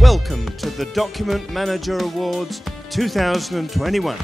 Welcome to the Document Manager Awards 2021.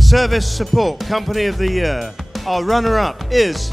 Service Support Company of the Year. Our runner up is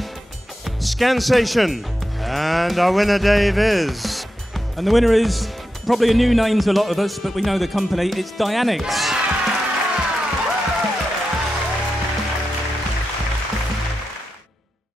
Scansation. And our winner, Dave, is. And the winner is probably a new name to a lot of us, but we know the company. It's Dyanix.